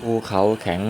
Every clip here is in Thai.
ภูเขาแข็ง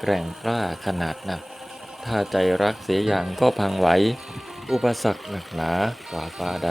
แกร่งกล้าขนาดหนัก ถ้าใจรักเสียอย่างก็พังไหว อุปสรรคหนักหนากว่าฟ้าใด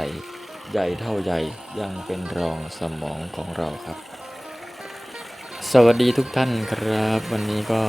ใหญ่เท่าใหญ่ยังเป็นรองสมองของเราครับ สวัสดีทุกท่านครับ วันนี้ก็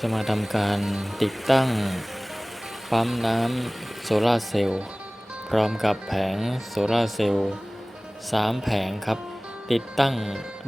จะมาทำการติดตั้งปั๊มน้ำโซลาเซลล์พร้อมกับแผงโซลาเซลล์3แผงครับ ติดตั้ง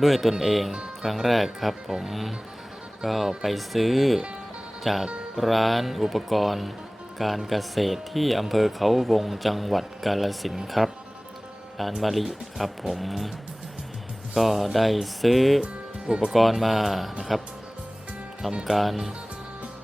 ด้วยตนเองครั้งแรกครับผมก็ไปซื้อจากร้านอุปกรณ์การเกษตรที่อำเภอเขาวงจังหวัดกาลสินครับ ร้านมะลิครับผม ก็ได้ซื้ออุปกรณ์มานะครับทำการ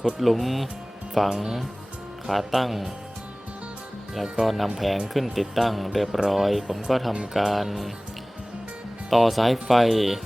ขุดหลุมฝังขาตั้ง แล้วก็นำแผงขึ้นติดตั้งเรียบร้อย ผมก็ทำการ ต่อสายไฟ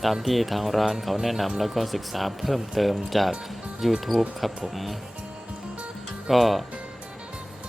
ตามที่ทางร้านเขาแนะนำแล้วก็ศึกษาเพิ่มเติมจาก YouTube ครับผม ก็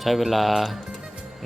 ใช้เวลา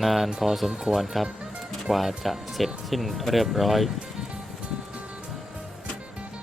นานพอสมควรครับ กว่าจะเสร็จสิ้นเรียบร้อย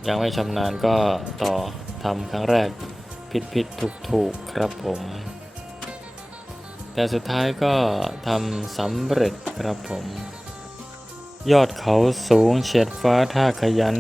ยังไม่ชำนาญก็ต่อทำครั้งแรกผิดผิดถูกถูกครับผม แต่สุดท้ายก็ทำสำเร็จครับผม ยอดเขาสูงเฉียดฟ้าท่าขยัน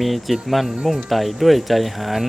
มีจิตมั่นมุ่งไต่ด้วยใจหาร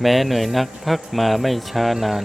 แม้เหนื่อยนักพักมาไม่ช้านาน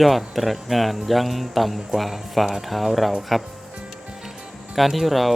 ยอดตระงานยังต่ำกว่าฝ่าเท้าเราครับ การที่เรา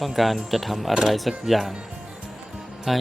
ต้องการจะทำอะไรสักอย่าง ให้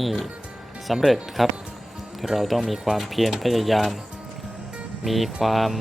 สำเร็จครับ เราต้องมีความเพียรพยายาม มีความ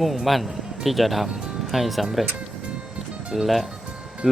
มุ่งมั่นที่จะทำให้สำเร็จ และ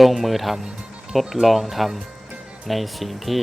ลงมือทำ ทดลองทำในสิ่งที่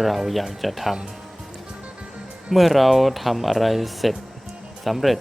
เราอยากจะทำเมื่อเราทำอะไรเสร็จสำเร็จ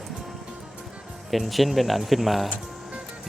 เป็นชิ้นเป็นอันขึ้นมา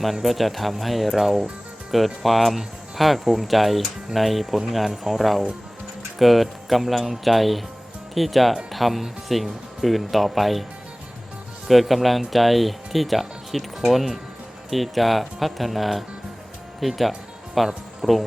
มันก็จะทำให้เราเกิดความภาคภูมิใจในผลงานของเรา เกิดกำลังใจที่จะทำสิ่งอื่นต่อไป เกิดกำลังใจที่จะคิดค้น ที่จะพัฒนา ที่จะ ปรับปรุง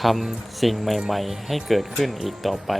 ทำสิ่งใหม่ๆ ให้เกิดขึ้นอีกต่อไป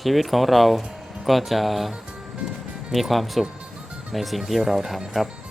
ชีวิตของเราก็จะมีความสุขในสิ่งที่เราทำครับ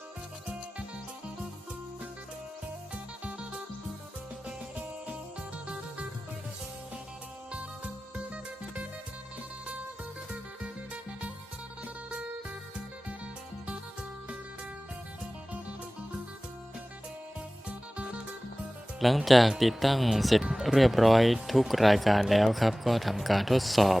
หลังจากติดตั้งเสร็จเรียบร้อยทุกรายการแล้วครับ ก็ทำการทดสอบ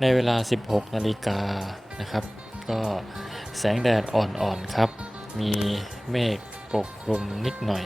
ในเวลา 16 นาฬิกานะครับ ก็แสงแดดอ่อนๆครับ มีเมฆปกคลุมนิดหน่อย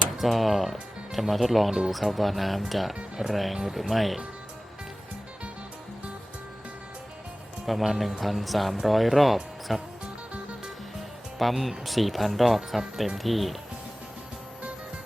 แล้วก็จะมาทดลองดูครับว่าน้ำจะแรงหรือไม่ ประมาณ 1,300 รอบครับ ปั๊ม 4,000 รอบครับเต็มที่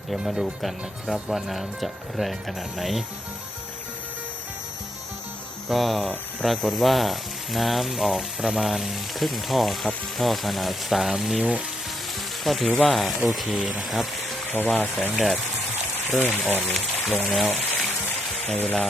เดี๋ยวมาดูกันนะครับว่าน้ำจะแรงขนาดไหน ก็ปรากฏว่าน้ำออกประมาณครึ่งท่อครับ ท่อขนาด 3 นิ้ว ก็ถือว่าโอเคนะครับ เพราะว่าแสงแดดเริ่มอ่อนลงแล้ว ในเวลา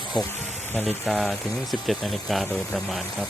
16 นาฬิกาถึง 17 นาฬิกาโดยประมาณครับ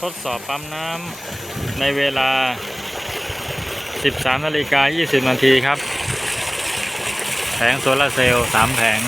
ทดสอบปั๊มน้ำในเวลา 13นาฬิกา20นาทีครับ แผงโซลาร์เซลล์3แผง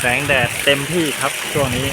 แสงแดดเต็มที่ครับช่วงนี้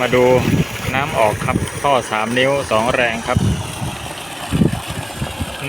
มาดูน้ำออกครับท่อ 3 นิ้ว 2 แรงครับ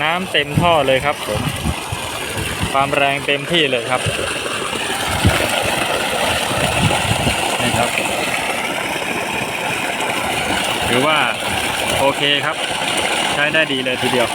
น้ำเต็มท่อเลยครับผมความแรงเต็มที่เลยครับนี่ครับ ถือว่าโอเคครับ ใช้ได้ดีเลยทีเดียว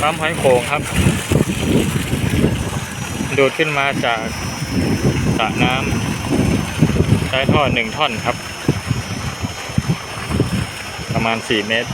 ปั๊มหอยโขงครับ ดูดขึ้นมาจากสระน้ำใช้ท่อหนึ่งท่อนครับ ประมาณ 4 เมตร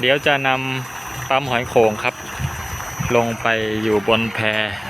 เดี๋ยวจะนำปั๊มหอยโข่งครับ ลงไปอยู่บนแพ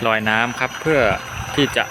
ลอยน้ำครับ เพื่อที่จะ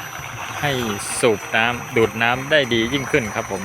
ให้สูบน้ำดูดน้ำได้ดียิ่งขึ้นครับผม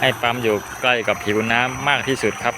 ให้ปั๊มอยู่ใกล้กับผิวน้ำมากที่สุดครับ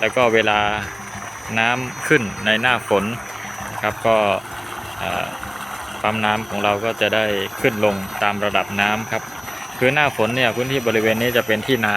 แล้วก็เวลาน้ำขึ้นในหน้าฝนครับก็ปั๊มน้ำของเราก็จะได้ขึ้นลงตามระดับน้ำครับ คือหน้าฝนเนี่ยพื้นที่บริเวณนี้จะเป็นที่นา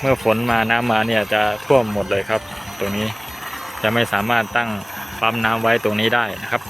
เมื่อฝนมาน้ำมาเนี่ยจะท่วมหมดเลยครับ ตรงนี้จะไม่สามารถตั้งปั๊มน้ำไว้ตรงนี้ได้นะครับ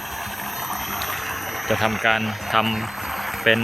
จะทำการทำเป็น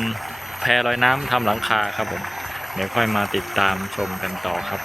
แพรลอยน้ำทำหลังคาครับผมเดี๋ยวค่อยมาติดตามชมกันต่อครับ